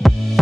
Bye.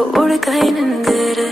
bu orada kaynındır